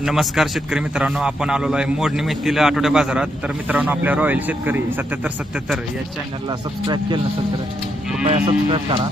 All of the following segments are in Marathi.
नमस्कार शेतकरी मित्रांनो आपण आलेलो आहे मोडणी मेथीला आठवड्या बाजारात. तर मित्रांनो आपल्या रॉयल शेतकरी सत्याहत्तर सत्याहत्तर या चॅनलला सबस्क्राईब केलं नसेल तर कृपया सबस्क्राईब करा.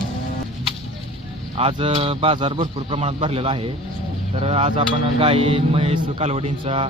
आज बाजार भरपूर प्रमाणात भरलेला आहे. तर आज आपण गाई म्हैस कालवडींचा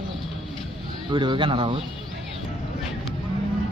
व्हिडिओ घेणार आहोत.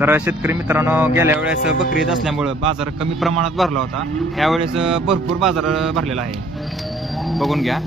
तर शेतकरी मित्रांनो गेल्या वेळेस बकरीद असल्यामुळं बाजार कमी प्रमाणात भरला होता. यावेळेस भरपूर बाजार भरलेला आहे. बघून घ्या.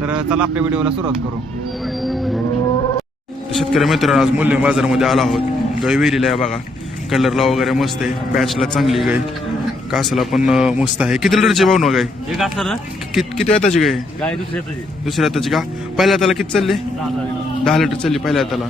तर चला आपल्या व्हिडिओला सुरुवात करू. शेतकरी मित्रांनो आज मूल्य बाजारामध्ये आला आहोत. गाय वेलेली आहे बघा. कलरला वगैरे मस्त आहे. पॅचला चांगली गाय कासाला पण मस्त आहे. किती लिटरची भाऊ ना गाय एक असतं कि- किती वेताची गाय गाय दुसऱ्या हाताची का? पहिल्या हाताला किती चालली? दहा लिटर चालली पहिल्या हाताला.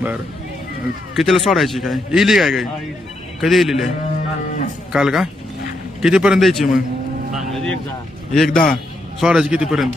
बरं. कितीला सोडायची काय येईली काय गाय कधी येलेली आहे? काल का? कितीपर्यंत द्यायची मग? चांगलं एक दहा. एक दहा. सोडायची कितीपर्यंत?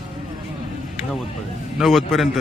नव्वद पर्यंत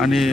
आणि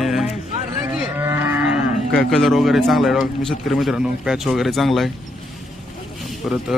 क- कलर वगैरे चांगला आहे. मी शेतकरी मित्रांनो पॅच वगैरे चांगला आहे. परत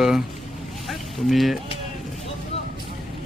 तुम्ही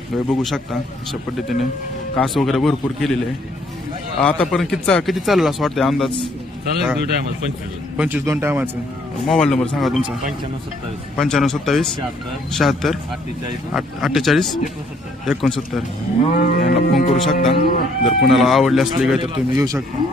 बघू शकता अशा पद्धतीने. कास वगैरे भरपूर केलेले आहे. आतापर्यंत किती चा- किती चालू असं वाटतं अंदाज? चालेल पंचवीस. दोन टायमाचं मोबाईल नंबर सांगा तुमचा. पंच्याण्णव सत्तावीस. पंच्याण्णव सत्तावीस शहात्तर अठ्ठेचाळीस? एकोणसत्तर. यांना फोन करू शकता. जर कोणाला आवडली असली गाय तर तुम्ही येऊ शकता.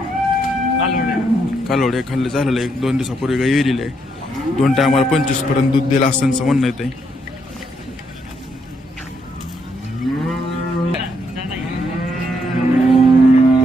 कालवडे. खाल्ले झालेलं एक दोन दिवसापूर्वी गाय येलेली आहे दोन टायमाला पंचवीसपर्यंत दूध दिलं असं म्हणणं येते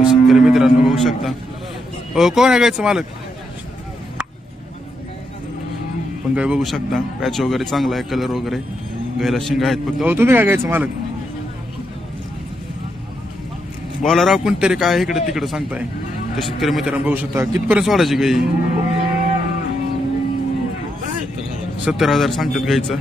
शेतकरी मित्रांनो बघू शकता. कोण आहे गायचं मालक? पण गाय बघू शकता. पॅच वगैरे चांगला आहे कलर वगैरे. गायला शिंगा आहेत फक्त. अहो तुम्ही काय गायचं मालक? बोला राव कोणतरी काय इकडे तिकडे सांगताय. तर शेतकरी मित्रांनो बघू शकता. कितपर्यंत सोडायची गाई? सत्तर हजार सांगतात गाईचं.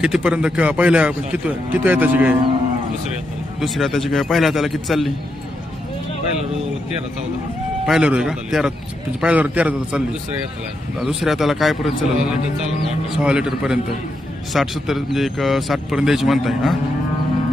कितीपर्यंत पहिल्या किती किती आहे त्याची गाय? दुसऱ्या त्याची गाय. पहिल्या त्याला किती चालली? पहिला रो तेरा चौदा. पहिल्या रोय का? तेरा म्हणजे पहिल्या रोज तेरा तास चालली. दुसऱ्या येतला दुसऱ्या त्याला काय पर्यंत चाललं? चालू सहा लिटर पर्यंत. साठ सत्तर म्हणजे एक साठ पर्यंत द्यायची म्हणताय हा?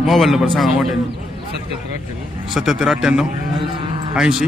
मोबाईल नंबर सांगा मोठ्याने. सत्याहत्तर अठ्ठ्याण्णव. सत्याहत्तर अठ्ठ्याण्णव ऐंशी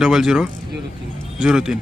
डबल झिरो झिरो तीन.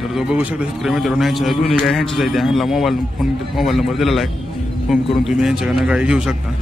तर तो बघू शकता शेतकरी मित्रांनो ह्यांच्या दोन्ही गाय ह्यांच्याच आहे ह्यांना मोबाईल फोन मोबाईल नंबर दिलेला आहे. फोन करून तुम्ही यांच्याकडनं गाय घेऊ शकता.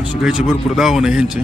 अशी गायची भरपूर दावण आहे ह्यांचे.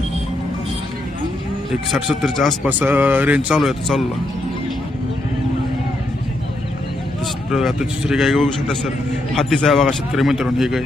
एक साठ सत्तरच्या आसपास रेंज चालू आहे आता चालूला. आता दुसरी गाय बघू शकता सर. हातीचा आहे बघा शेतकरी मित्रांनो हे गाय.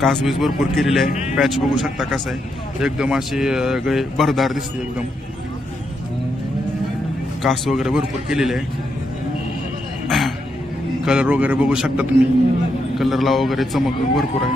कास बीज भरपूर केलेली आहे. पॅच बघू शकता कसं आहे. एकदम अशी गाय भरदार दिसते एकदम. कास वगैरे भरपूर केलेले आहे. कलर वगैरे बघू शकता तुम्ही. कलरला वगैरे चमक भरपूर आहे.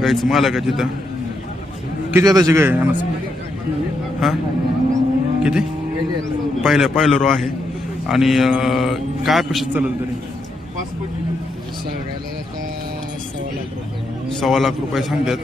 गायचं मालक आहे तिथं. किती वेळाची गाय आहे हा? किती? पहिल्या पहिलं रो आहे. आणि काय पैशात चालेल तरी? सव्वा लाख रुपये. सांगतात.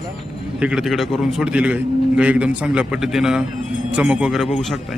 तिकडे तिकडे करून सोडतील गाय गाय एकदम चांगल्या पद्धतीनं चमक वगैरे बघू शकताय.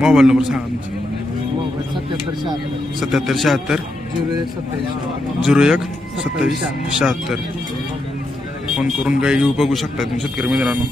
मोबाईल नंबर सांगा तुमचा. सत्याहत्तर शहात्तर. झिरो एक सत्तावीस शहात्तर. फोन करून गाय घेऊ बघू शकता तुम्ही शेतकरी मित्रांनो.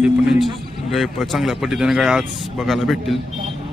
हे पण यांची गाय चांगल्या पद्धतीने गाय आज बघायला भेटतील.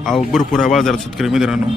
आवक भरपूर आहे बाजारात शेतकरी मित्रांनो.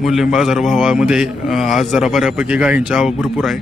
मूल्य बाजार भावामध्ये आज जरा बऱ्यापैकी गायींची आवक भरपूर आहे.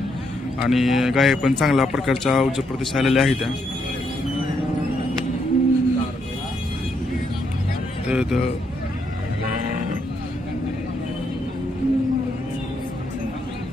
आणि गाय पण चांगल्या प्रकारच्या उच्च प्रदेश आलेल्या आहेत त्या.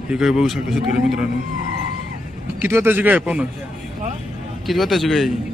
हे गाय बघू शकता शेतकरी मित्रांनो. किती वाजताची गाय पाहू किती वाजताची गाय आहे?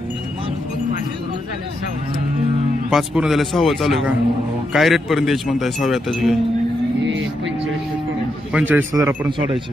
पाच पूर्ण झाले सहावा चालू आहे का? काय रेट पर्यंत द्यायची म्हणताय सहाव्या आताची गाय? पंचेचाळीस हजारापर्यंत सोडायची.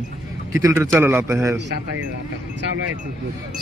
किती लिटर चालेल आता ह्या?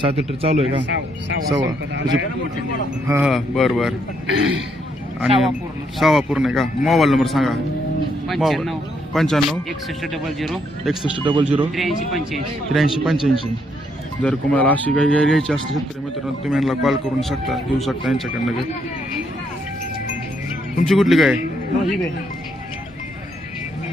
सात लिटर चालू आहे का? सव्वा हा हा बर बर. आणि सहावा पूर्ण आहे का? मोबाईल नंबर सांगा. पंच्याण्णव. एकसष्ट डबल झिरो एकसष्ट डबल झिरो त्र्याऐंशी पंच्याऐंशी. त्र्याऐंशी पंच्याऐंशी. जर तुम्हाला अशी गाई गाई घ्यायची असते शेतकरी मित्रांनो तुम्ही यांना कॉल करून शकता घेऊ शकता यांच्याकडनं गाई तुमची कुठली गाय? आहे?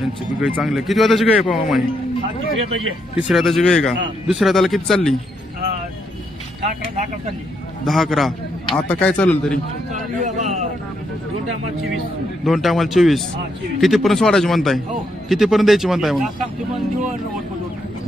यांची बी गाय चांगली आहे. किती वाजाची गाय आहे पावा माही तिसऱ्या हाताची गाय आहे का? दुसऱ्या हाताला किती चालली. दहा अकरा. आता काय चालेल तरी? दोन टायमाला चोवीस. किती पर्यंत सोडायची म्हणताय? किती पर्यंत द्यायची म्हणताय मग?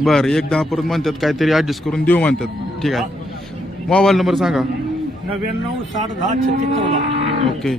बरं एक दहा पर्यंत म्हणतात काहीतरी ऍडजस्ट करून देऊ म्हणतात. ठीक आहे. मोबाईल नंबर सांगा. नव्याण्णव साठ दहा छत्तीस चौदा. ओके.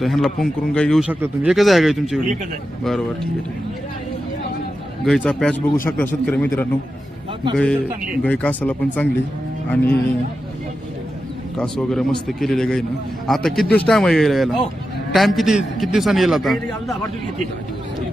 तर ह्यांना फोन करून गाय घेऊ शकता तुम्ही. एकच आहे गाय तुमच्याकडे? बरं बरं ठीक आहे ठीक आहे. गायचा पॅच बघू शकता शेतकरी मित्रांनो. गाय गाय कासाला पण चांगली. आणि कास वगैरे मस्त केलेले गायनं आता किती दिवस टाइम आहे यायला टाइम किती किती दिवसांनी येईल आता?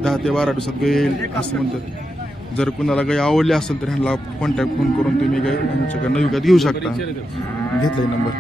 दहा ते बारा दिवसात गाय येईल असं म्हणतात. जर कुणाला गाय आवडली असेल तर ह्यांना कॉन्टॅक्ट फोन करून तुम्ही गाय ह्यांच्याकडनं विकत घेऊ शकता. घेतलाय नंबर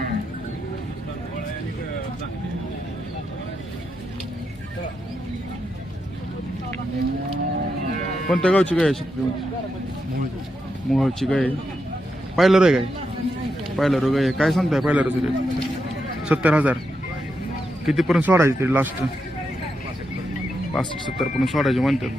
कोणत्या गावची गाय आहे मोहळची गाय. पाहिलं रे गाय पहिला रोग आहे? काय सांगताय पहिला रोग रेट सत्तर हजार. कितीपर्यंत सोडायचे तरी लास्ट पासष्ट सत्तरपर्यंत सोडायचे म्हणतात.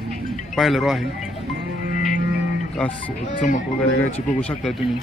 पाहिलं रो आहे. कास चमक वगैरे घ्यायची बघू शकताय तुम्ही.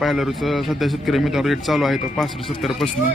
पाहिलं रोचं सध्या शेतकरी मित्र रेट चालू आहे तर पासष्ट सत्तरपासून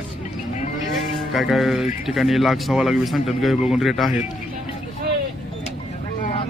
काय काय ठिकाणी लाख सव्वा लाख सांगतात. गाय बघून रेट आहेत.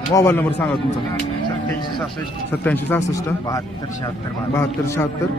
मोबाईल नंबर सांगा तुमचा. सत्याऐंशी सहासष्ट. सत्याऐंशी सहासष्ट बहात्तर शहात्तर बहात्तर. बहात्तर शहात्तर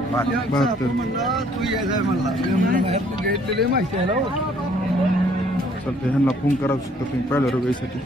बहात्तर. तू यायचं म्हणला घेतलेले माहिती आहे ना चालतंय ह्यांना फोन करा शकता तुम्ही पहिल्या रोगाईसाठी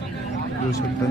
घेऊ शकता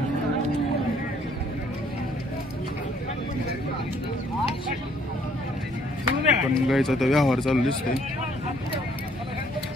पण गायचा तर व्यवहार चालू दिसतोय.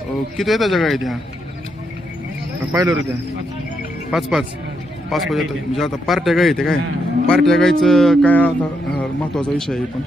अं, किती येतात गाय त्या? पाहिलं रे त्या पाच पाच. पाच पाच येतात म्हणजे आता पार्ट्या गाय येते काय? पार्ट्या गायचं काय आता महत्त्वाचा विषय आहे पण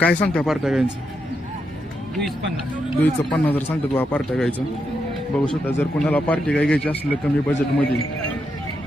काय सांगता पार्ट्या गायचं दुईचं पन्नास. हजार सांगतात बाबा पार्ट्या गायचं बघू शकता जर कोणाला पार्टी गाय घ्यायची असलं कमी बजेटमध्ये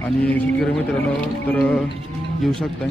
आणि शेतकरी मित्रांनो तर घेऊ शकताय.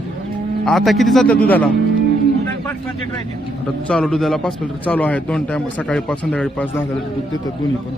आता किती जातं दुधाला? आता चालू दुधाला पाच लिटर चालू आहे. दोन टाइम सकाळी पाच संध्याकाळी पाच दहा लिटर दूध देतात दोन्ही पण.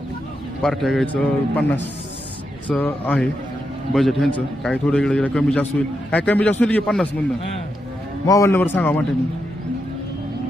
पार्ट्या गायचं पन्नासचं आहे. बजेट ह्यांचं. काय थोडं इकडे गेलं कमी जास्त होईल. काय कमी जास्त होईल की पन्नास मधनं मोबाईल नंबर सांगा म्हणते मी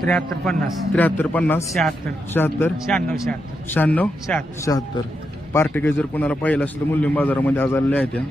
त्र्याहत्तर पन्नास. त्र्याहत्तर पन्नास. शहात्तर. शहात्तर. शहाण्णव शहात्तर. शहाण्णव. शहात्तर. शहात्तर. पार्टी गाय जर कोणाला पाहिलं असेल तर मूल्य बाजारामध्ये आज आलेल्या आहेत त्या.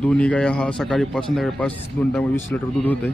दोन्ही गाय हा सकाळी पाच संध्याकाळी पाच दोन टाइम वीस लिटर दूध होते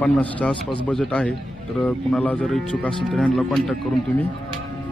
पन्नासच्या आसपास बजेट आहे. तर कुणाला जर इच्छुक असेल तर ह्यांना कॉन्टॅक्ट करून तुम्ही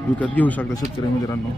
विकत घेऊ शकता शेतकरी मित्रांनो.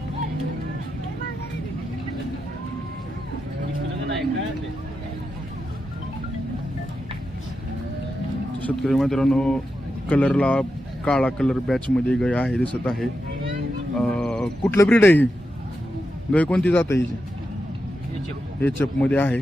शेतकरी मित्रांनो कलरला काळा कलर बॅचमध्ये गाय आहे दिसत आहे. कुठलं ब्रीड आहे ही? गाय कोणती जात आहे हिची? हे चपमध्ये आहे.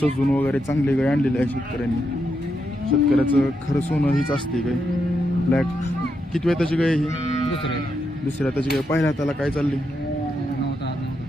सजून वगैरे चांगली गाय आणलेली आहे शेतकऱ्यांनी. शेतकऱ्याचं खरं सोनं हीच असते गाय. ब्लॅक किती वेळ त्याची गाय ही? दुसरं. दुसऱ्या त्याची गाय. पहिल्या हाताला काय चालली?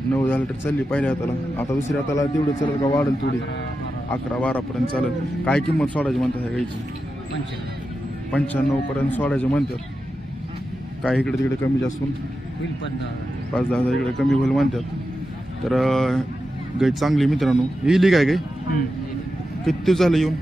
नऊ दहा लिटर चालली पहिल्या हाताला. आता दुसऱ्या हाताला तेवढं चालेल का वाढेल थोडी? अकरा बारापर्यंत चालेल. काय किंमत सोडायची म्हणतात ह्या गायची? पंच्याण्णव. पंच्याण्णव पर्यंत सोडायचे म्हणतात. काय इकडे तिकडे कमी जास्त होऊन? होईल पाच दहा हजार इकडे कमी होईल म्हणतात. तर अं, गाय चांगली मित्रांनो. येईल काय गाय किती दिवस झालं येऊन?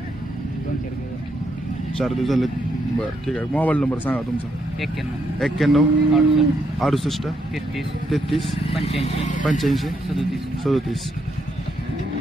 चार दिवस. झाले बरं ठीक आहे. मोबाईल नंबर सांगा तुमचा. एक्क्याण्णव. एक्क्याण्णव. अडुसष्ट. अडुसष्ट. तेहतीस. तेहतीस. पंच्याऐंशी. पंच्याऐंशी. सदोतीस. सदोतीस.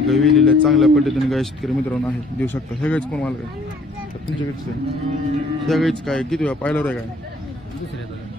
गाय विलेल्या चांगल्या पद्धतीने गाय शेतकरी मित्रांनो आहे देऊ शकता. हे गायच कोण मला काय तुमच्याकडचं आहे ह्या गायचं काय किती वेळा पाहिलं काय?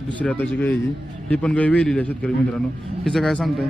दुसरी आताची गाय ही. ही पण गाय वेलेली आहे शेतकरी मित्रांनो. हिचं काय सांगताय?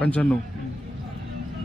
पंच्याण्णव.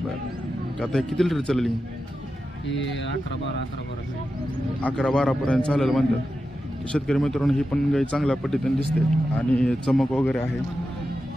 बरं. आता किती लिटर चालली? हे अकरा बारा अकरा बारा. अकरा बारापर्यंत चालेल म्हणतात. शेतकरी मित्रांनो ही पण गाय चांगल्या पद्धतीने दिसते. आणि चमक वगैरे आहे.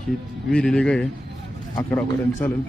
ही विहिलेली गाय आहे. अकरापर्यंत चालेल.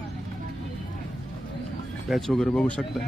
पॅच वगैरे बघू शकता.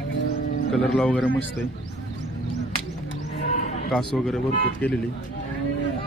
कलरला वगैरे मस्त आहे. कास वगैरे भरपूर केलेली.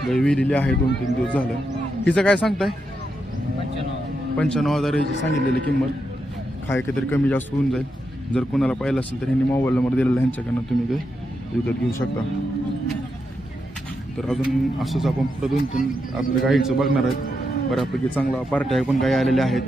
गाय विहिलेली आहे दोन तीन दिवस झालं. हिचं काय सांगताय? पंच्याण्णव. हजार याची सांगितलेली किंमत. काय काहीतरी कमी जास्त होऊन जाईल. जर कोणाला पाहिलं असेल तर ह्यांनी मोबाईल नंबर दिलेला आहे ह्यांच्याकडनं तुम्ही काही विकत घेऊ शकता. तर अजून असंच आपण पुढे दोन तीन आपल्या गाईचं बघणार आहेत. बऱ्यापैकी चांगला पार्ट्या पण गाई आलेल्या आहेत.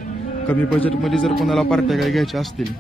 कमी बजेटमध्ये जर कोणाला पार्ट्या गाई घ्यायच्या असतील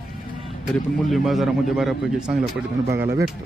तरी पण मूल्य बाजारामध्ये बऱ्यापैकी चांगल्या पद्धतीने बघायला भेटतं.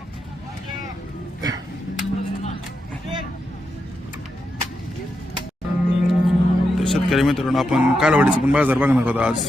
तर शेतकरी मित्रांनो आपण कालवडीचा पण बाजार बघणार आहोत आज.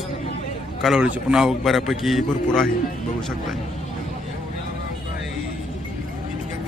कालवडीची पण आवक बऱ्यापैकी भरपूर आहे बघू शकताय.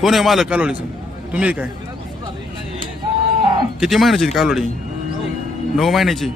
कोण आहे मालक कालवडीचं? तुम्ही काय? किती महिन्याची कालवडी? नऊ महिन्याची?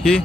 ही?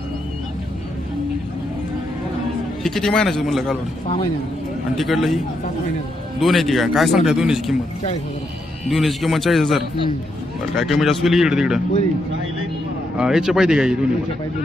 किती महिन्याची म्हणलं कालवडी सहा आणि तिकडलं ही? सात दोन आहे ती काय काय सांगताय दोन्हीची किंमत? चाळीस हजार. दोन्हीची किंमत चाळीस हजार? बरं काय कमी जास्त होईल इकडे तिकडं? होईल. याच्या पाहिजे काय दोन्ही? पाहिजे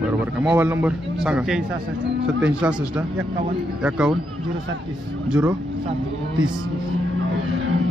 बरोबर का? मोबाईल नंबर सांगा. चाळीस सहासष्ट. सत्याऐंशी सहासष्ट. एक्कावन्न एकावन्न. झिरो सात तीस. झिरो सात. तीस.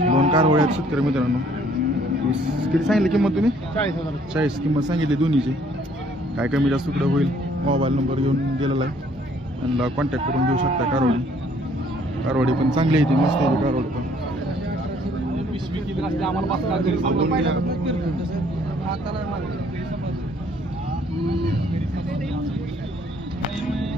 दोन कारवळे आहेत शेतकरी मित्रांनो. वीस किती सांगितली किंमत तुम्ही? चाळीस हजार. चाळीस. किंमत सांगितली दोन्हीची. काय कमी जास्त इकडं होईल? मोबाईल नंबर घेऊन दिलेला आहे. त्यांना कॉन्टॅक्ट करून घेऊ शकता कारवडी कारवडी पण चांगली आहे ती मस्त आहे कारवडी कारवाडी पण.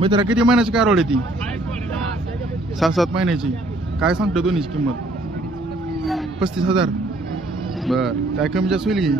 मित्रा किती महिन्याची कारवाडी ती? सहा सात महिन्याची. काय सांगतो दोन्हीची किंमत? पस्तीस हजार. बर काय कमी जास्त होईल की?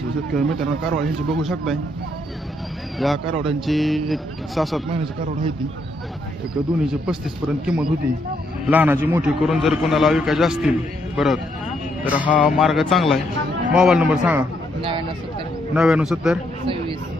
शेतकरी मित्रांनो कारवाड यांची बघू शकताय. या कारवाड्यांची एक सहा सात महिन्याची कारवाड आहे ती. एक दोन्हीची पस्तीस पर्यंत किंमत होती. लहानाची मोठी करून जर कोणाला विकायची असतील परत तर हा मार्ग चांगला आहे. मोबाईल नंबर सांगा. नव्याण्णव सत्तर.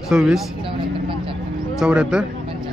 सव्वीस. चौऱ्याहत्तर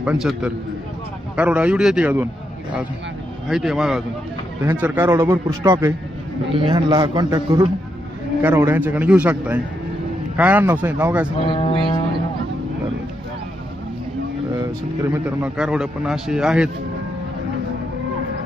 पंच्याहत्तर. कारवडा एवढी येते का दोन? अजून. आहे ते मागा अजून. तर ह्यांच्यावर कारवडा भरपूर स्टॉक आहे. तुम्ही ह्यांना कॉन्टॅक्ट करून कारवडा ह्यांच्याकडे घेऊ शकताय. काय आणणार साहेब नाव काय. तर शेतकरी मित्रांनो कारवडा पण असे आहेत.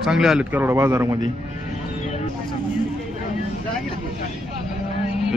चांगले आलेत कारवडा बाजारामध्ये.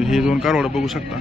हे दोन कारवडा बघू शकता.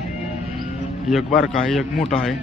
एक बारका आहे एक मोठा आहे.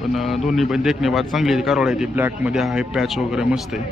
पण दोन्ही पण देखणे बाद चांगली कारवड आहे ती ब्लॅकमध्ये आहे पॅच वगैरे मस्त आहे.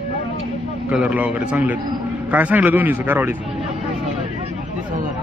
कलरला वगैरे चांगले काय सांगलं दोन्हीचं कारवाडीचं?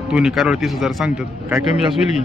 दोन्ही कारवाडी तीस हजार सांगतात. काय कमी जास्त होईल की?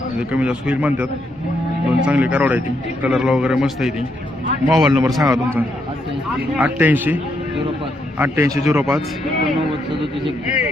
म्हणजे कमी जास्त होईल म्हणतात. दोन चांगली कारवड आहे ती. कलरला वगैरे मस्त आहे ती. मोबाईल नंबर सांगा तुमचा. अठ्ठ्याऐंशी. अठ्ठ्याऐंशी झिरो पाच.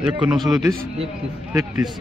एकोणनव्वद सदोतीस. एकतीस.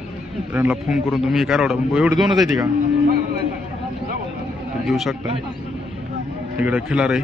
त्यांना फोन करून तुम्ही कारवडा एवढी दोनच आहे ती का? घेऊ शकता. इकडे खिलार आहे.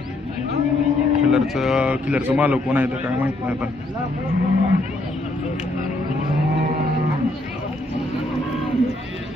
खिलरचं खिलरचं मालक कोण आहे तर काय माहीत नाही आता.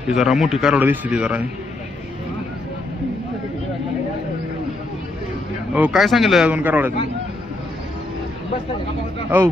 ती जरा मोठी कारवडा दिसते ती जरा. हो काय सांगितलं दोन कारवड्याचं हो.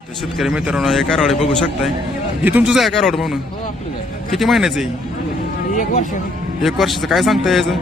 शेतकरी मित्रांनो हे कारवाडे बघू शकताय. हे तुमचंच आहे कारवाड पाहुणं हो किती महिन्याचं आहे? एक वर्ष. एक वर्षाचं. काय सांगताय याचं?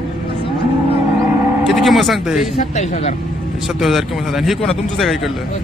किती किंमत सांगताय सत्तावीस हजार. सत्तर हजार किंमत सांगताय. आणि हे कोणा? तुमचंच आहे का इकडलं? हो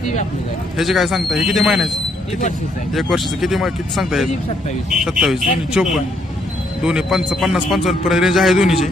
ह्याचे काय सांगताय हे किती महिन्याचं? एक वर्षीच किती किती सांगताय सत्तावीस. सत्तावीस. दोन्ही चोपन्न. दोन्ही पंच पन्नास पंचावन्न पर्यंत रेंज आहे दोन्हीची.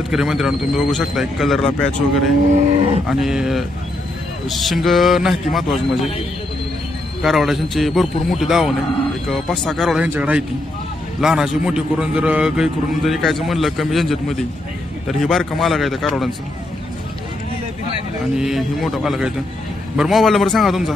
शेतकरी मित्रांनो तुम्ही बघू शकताय कलरला पॅच वगैरे. आणि शिंग नाही ती महत्वाचं म्हणजे. कारवाड्यांची भरपूर मोठी दावण आहे. एक पाच सहा कारवाडा यांच्याकडे आहे ती. लहानाची मोठी करून जर गई करून जर ऐकायचं म्हणलं कमी झंझटमध्ये तर ही बारका मालक आहे त्या कारवाड्यांचं. आणि ही मोठा मालक आहे. बरं मोबाईल नंबर सांगा तुमचा.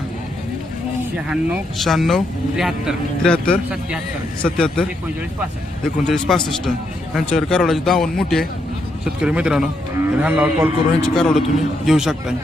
शहाण्णव शहाण्णव त्र्याहत्तर त्र्याहत्तर सत्याहत्तर सत्याहत्तर एकोणचाळीस पासष्ट. एकोणचाळीस पासष्ट. यांच्यावर कारवाडाची दावण मोठी आहे. शेतकरी मित्रांनो ह्यांना कॉल करून यांची कारवाड तुम्ही घेऊ शकताय.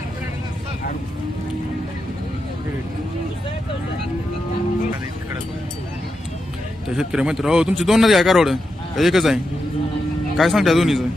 तर शेतकरी मित्र हो तुमची दोन नदी आहे कारवाड एकच आहे? काय सांगता दोन्हीचं?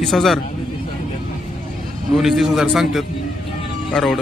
तीस हजार. दोन्ही तीस हजार सांगतात कारवाड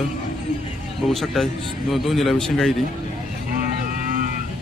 बघू शकताय दो दोन्हीला शेंगा आहे ती.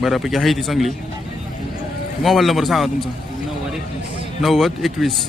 बऱ्यापैकी आहे ती चांगली. मोबाईल नंबर सांगा तुमचा. नव्वद एकवीस.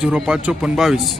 झिरो पाच चोपन्न बावीस.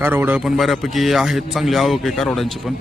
कारवडं पण बऱ्यापैकी आहेत चांगली आवक आहे कारवड्यांची पण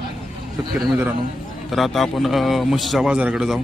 शेतकरी मित्रांनो. तर आता आपण म्हशीच्या बाजाराकडे जाऊ.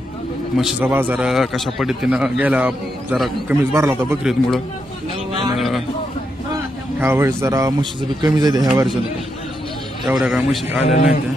म्हशीचा बाजार कशा पद्धतीनं गेला जरा कमीच भरला होता बकरीतमुळं. पण, ह्या वेळेस जरा म्हशीचं बी कमी जाते ह्या वर्षात. एवढ्या काय म्हशी आलेल्या नाही त्या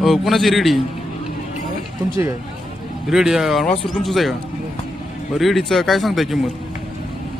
हो कोणाची रेडी? तुमची काय? रेडी वासूर तुमचंच आहे का? बरं रेडीचं काय सांगताय किंमत?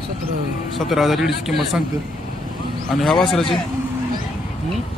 सतरा. सतरा हजार रेडीची किंमत सांगते. आणि ह्या वासराची?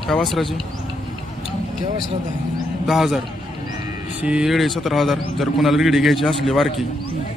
ह्या वासराची? दहा हजार. ही रेडी सतरा हजार. जर कोणाला रेडी घ्यायची असली बारकी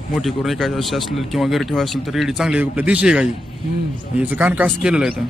मोठी करून एका वर्षी असेल किंवा घरी ठेवा असेल तर रेडी चांगली आहे. आपल्या दिशी आहे काही? याचं कान कास केलेलं आहे तर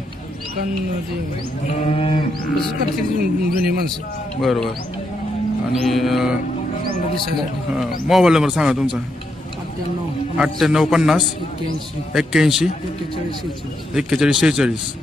कारण ते तसंच करतील जुन- जुनी माणसं? बरं बरं आणि अं, मोबाईल नंबर सांगा तुमचा. अठ्ठ्याण्णव अठ्ठ्याण्णव पन्नास एक्क्याऐंशी. एक्क्याऐंशी एक्केचाळीस शेहेचाळीस. एक्केचाळीस शेहेचाळीस.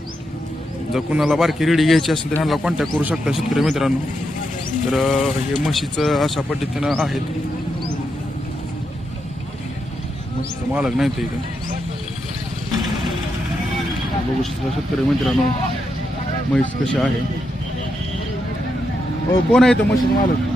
जर कुणाला बारकी रेडी घ्यायची असेल तर ह्यांना कॉन्टॅक्ट करू शकता शेतकरी मित्रांनो. तर अं, हे म्हशीचं अशा पद्धतीनं आहेत. म्हशीचं मालक नाही ते इथं. बघू शकता शेतकरी मित्रांनो म्हैस कशी आहे. हो कोण आहे इथं म्हशीचं मालक?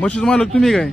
म्हशीचं मालक तुम्ही काय?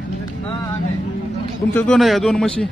तुमच्या दोन आहे का? दोन म्हशी?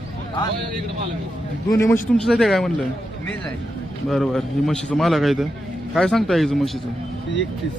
दोन्ही म्हशी तुमच्याच आहेत काय म्हणलं? मीच आहे. बरं बरं ही म्हशीचं मालक आहे इथं. काय सांगता हिचं म्हशीचं? एकतीस.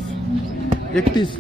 एकतीस?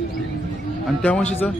आणि त्या म्हशीचं?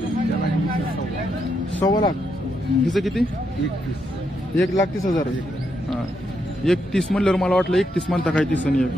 सव्वा. लाख. हिचं किती? एकतीस. एक लाख तीस हजार. हां. एकतीस म्हणल्यावर मला वाटलं एकतीस म्हणता काय तीस आणि एक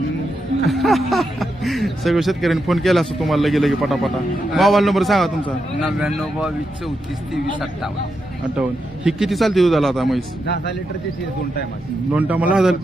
सगळं शेतकऱ्यांनी फोन केला असं तुम्हाला लगे लगे पटापटा. मोबाईल नंबर सांगा तुमचा. नव्याण्णव बावीस चौतीस तेवीस अठ्ठावन्न अठ्ठावन्न. ही किती चालते दुधाला आता म्हैस? दहा दोन टायमात दोन टायमाला हजार.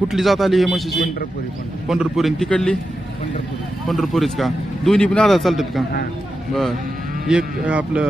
कुठली जात आली ही म्हशीची? पंढरपुरी पंढर पंढरपुरी. तिकडली? पंढरपुरी. पंढरपुरीच का? दोन्ही पण आधार चालतात का? बर. एक आपलं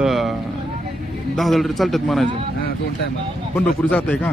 दहा हजार लिटर चालतात म्हणायचं. दोन पंढरपुरी जात आहे का?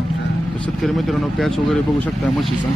तर शेतकरी मित्रांनो पॅच वगैरे बघू शकता म्हशीचा.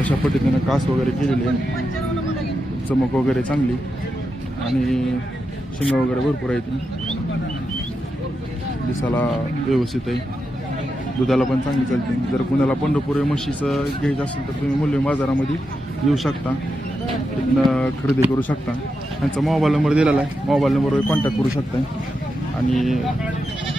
अशा पद्धतीनं कास वगैरे केलेली आहे. चमक वगैरे चांगली. आणि शिंग वगैरे भरपूर आहेत. दिसायला दिसाला व्यवस्थित आहे. दुधाला पण चांगली चालते. जर कुणाला पंढरपुरी म्हशीचं घ्यायचं असेल तर तुम्ही मूल्य बाजारामध्ये येऊ शकता. तिथनं खरेदी करू शकता. त्यांचा मोबाईल नंबर दिलेला आहे. मोबाईल नंबरवर कॉन्टॅक्ट करू शकता. आणि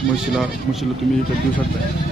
म्हशीला म्हशीला तुम्ही विकत घेऊ शकता.